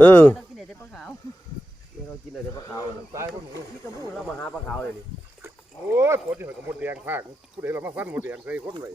เออต้องกินแต่ปลาขาวเรากินอะไรปลาขาวตายคนหนูนี่กระพู้เราแล้วมาหาปลาขาวเลยนี่โอ้ยปวดที่หัวกับมดแดงภาคผู้ใดเรามาฟันมดแดงใส่คนไว้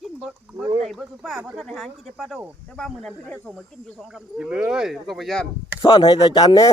กินบดบดใส่บดสุป้าบดท่านอาหารกินแต่ปลาโดแต่ว่ามื้อนั้นพี่เพชรส่งมากินอยู่สองสามกินเลยไม่ต้องไปย่านซ่อนให้แต่จันเนี่ย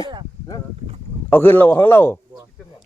เอาขึ้นเราของเรา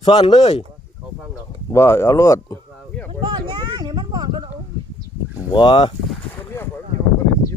ซ่อนเลยเขาฟังดอกบ่เอารถเมียมันข่อยบ่อนย่างนี่มันบ่อนก็โอ้บ่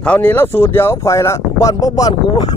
เท่านี้แล้วสูตรเดียวก็พอยละบ่อนบ่บ่อนกูบ่อน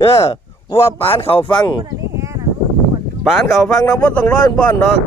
เออเพราะว่าปานเขาฟังคนอันนี้แฮน่ะรู้บ่อนอยู่ปานเขาฟังนะบ่าต้องร้อยบ่อนดอก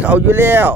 เขาอยู่แล้ว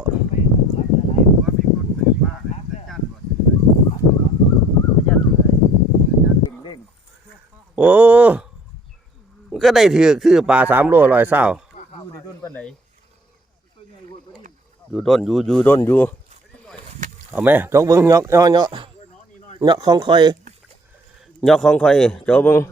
โอ้ก็ได้ถือกซื้อปลาสามโลร้อยเศร้าอยู่ในต้นปานไหนอยู่ด้นอยู่อยู่ด้นอยู่ ở mẹ, chỗ bưng nhọt nhọ nhọ nhọ không khơi nhọ không khơi chỗ bưng.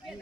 Hãy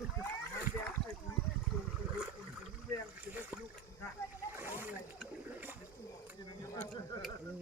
subscribe cho kênh Ghiền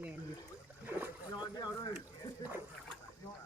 Mì Gõ Để không bỏ lỡ những video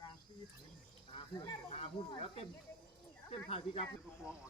hấp dẫn าไหมจกเบิ้งยอกยอกยอกยอกของ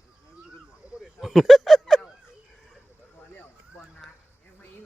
คอยยอกของคอยจกเบิ้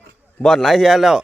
งบ่อนหลายเทียแล้ว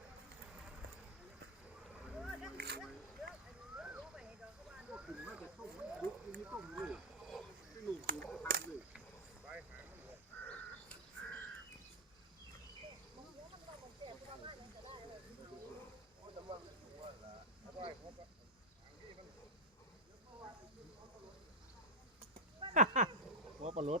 หัวปลาลด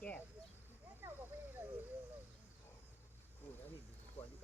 ไป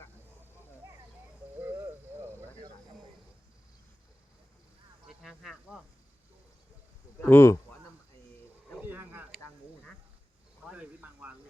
ทางหักบ่อืมขอน้ำไอ้น้ำที่ทางห่างบ้าง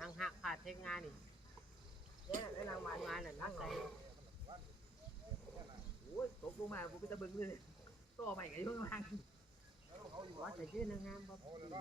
างหักขาดเทคงานนี่เนี่ยไอ้นางวานงานน่ะนักใส่โอ้ยตกลงมาผมไปตะบึงเลยต่อใหม่กันยุ่งมากว่าใส่ชื่อนางงามบ่อะไ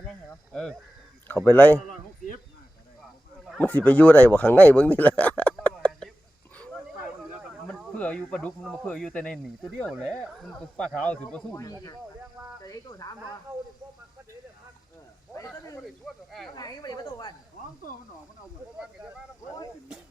รไม่เห็นหรอเขาไปเลยมันสิไปอยู่ได้บ่ข้างในเบิ่งนี่ล่ะมันเพื่ออยู่ปลาดุกมันมาเพื่ออยู่แต่ในหนีตัวเดียวแหละมันปลาขาวสิบ่สู้นี่แต่ไอ้ตัวถามบ่ไปตัวนึงไหนไม่ได้ประตูวัน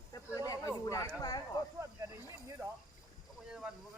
แต่ปืนแรกไปอยู่ได้ใช่ไหม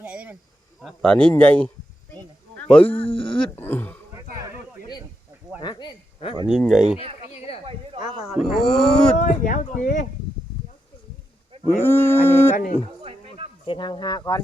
ใหญ่ได้มันปลานินใหญ่ปื๊ด ปลานินใหญ่เอาค่ะปื๊ดเดี๋ยวสิปื๊อันนี้ดก็นี่เฮ็ดทางหาก่อน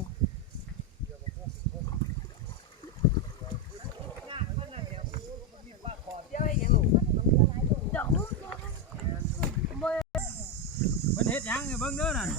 มันเฮ็ดหยังเนี่ยเบิ่งเด้อนั่น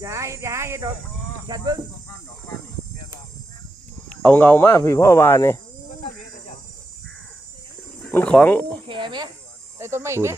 อย่าให้อย่าให้ดอกฉันเบิ่งเอาเงามาพี่พ่อว่านี่ มันของแค่ไหมได้ต้นไม้ไหม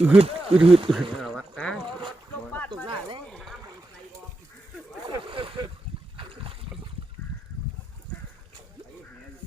อึดอึดอึดอึดตุ่มหน้าเลย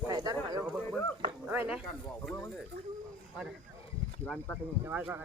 ไปตั้งหน่อยเอาเบิ่งเบิ่งเอาไว้นะกี่วันปักถึงจะไว้ก่อน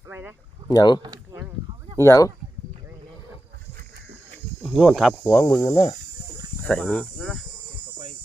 เอาไว้นะหยังแข็งหยังเอาไว้นะ โย้อนทับหัวมึงกันนะใส่มึง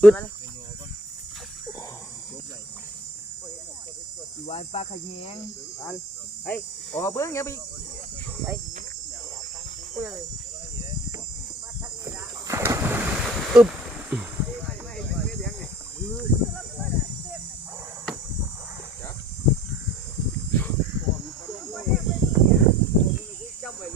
กี่วันปลาขยงอันเฮ้ยออกเบิ่งอย่าไปไป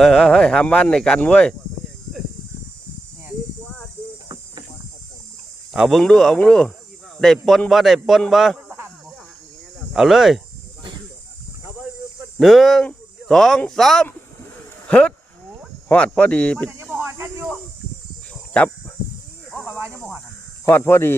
ฮ้ยเฮ้ยเฮ้ยห้ามบ้านในกันเว้ย เอาบิ่งดู เอาบิ่งดู ได้ปนบ่ ได้ปนบ่ เอาเลย หนึ่ง สอง สามฮึดฮอดพอดีไปจับหอดฮอดพอดี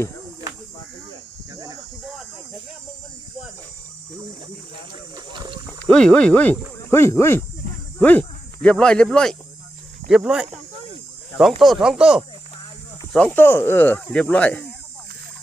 เฮ้ยเฮ้ยเฮ้ยเฮ้ยเฮ้ยเฮ้ย เรียบร้อยเรียบร้อยเรียบร้อยสองโตสองโตสองโตเออ เรียบร้อย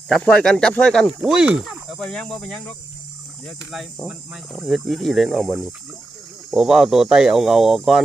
จับซอยกันจับซอยกัน อุ้ยเอาไปยังบ่ไปยังดอกเดี๋ยวสิไล่มันไม่เอาเฮ็ดวิธีเลยเนาะบัดนี้โอ้ว่าเอาตัวไตเอาเงาออกก่อน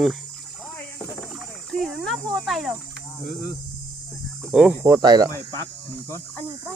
คือน้าโพไตเหรอเออเออโอ้โหไตละไม่ปักนี่ก่อนอันนี้ไป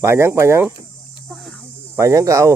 ไปยังไปยังไปยังก็เอา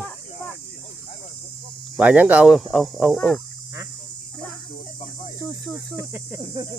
ไปยังก็เอาเอาเอาเอา สู้สู้สู้